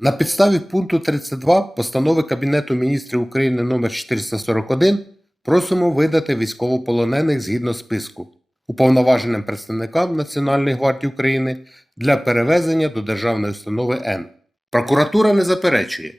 На підставі пункту 32 постанови Кабінету міністрів України номер 441 просимо видати військовополонених згідно списку уповноваженим представникам Національної гвардії України для перевезення до державної установи Н. Прокуратура не заперечує.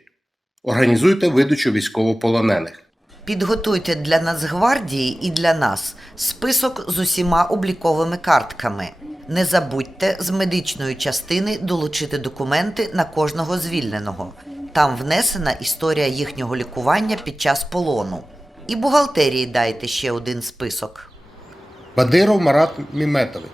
Організуйте видачу військовополонених. Підготуйте для Нацгвардії і для нас список з усіма обліковими картками. Не забудьте з медичної частини долучити документи на кожного звільненого. Там внесена історія їхнього лікування під час полону. І бухгалтерії дайте ще один список. Бадиров Марат Міметович,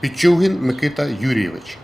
Пічугін Микита Юрійович,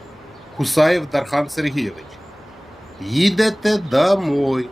Хусаєв Дархан Сергійович. Їдете домой.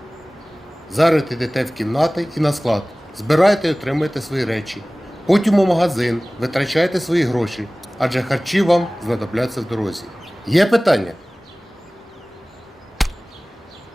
Зараз йдете в кімнати і на склад. Збирайте і отримуйте свої речі. Потім у магазин, витрачайте свої гроші, адже харчі вам знадобляться в дорозі. Є питання?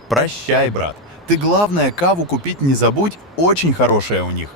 Прощай, брат. Ты главное каву купить не забудь, очень хорошая у них.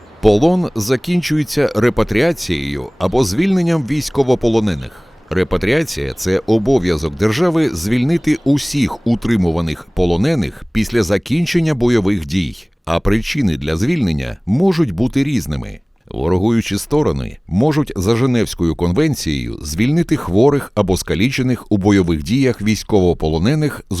Полон закінчується репатріацією або звільненням військовополонених. Репатріація це обов'язок держави звільнити усіх утримуваних полонених після закінчення бойових дій, а причини для звільнення можуть бути різними. Ворогуючі сторони можуть за Женевською конвенцією звільнити хворих або скалічених у бойових діях військовополонених з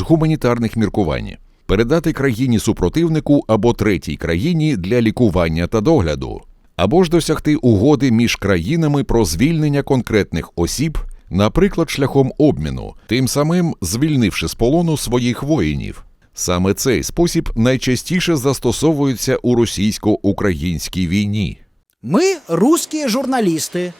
гуманітарних міркувань, передати країні супротивнику або третій країні для лікування та догляду, або ж досягти угоди між країнами про звільнення конкретних осіб, наприклад, шляхом обміну, тим самим звільнивши з полону своїх воїнів. Саме цей спосіб найчастіше застосовується у російсько-українській війні. Мы русские журналисты.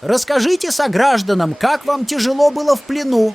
Расскажите согражданам, как вам тяжело было в плену.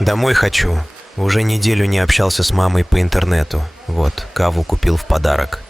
Домой хочу. Уже неделю не общался с мамой по интернету. Вот, каву купил в подарок.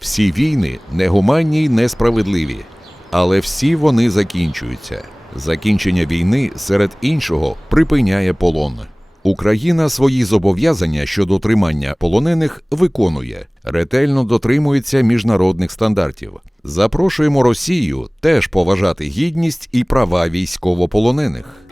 Всі війни негуманні й несправедливі, але всі вони закінчуються. Закінчення війни, серед іншого, припиняє полон. Україна свої зобов'язання щодо тримання полонених виконує, ретельно дотримується міжнародних стандартів. Запрошуємо Росію теж поважати гідність і права військовополонених.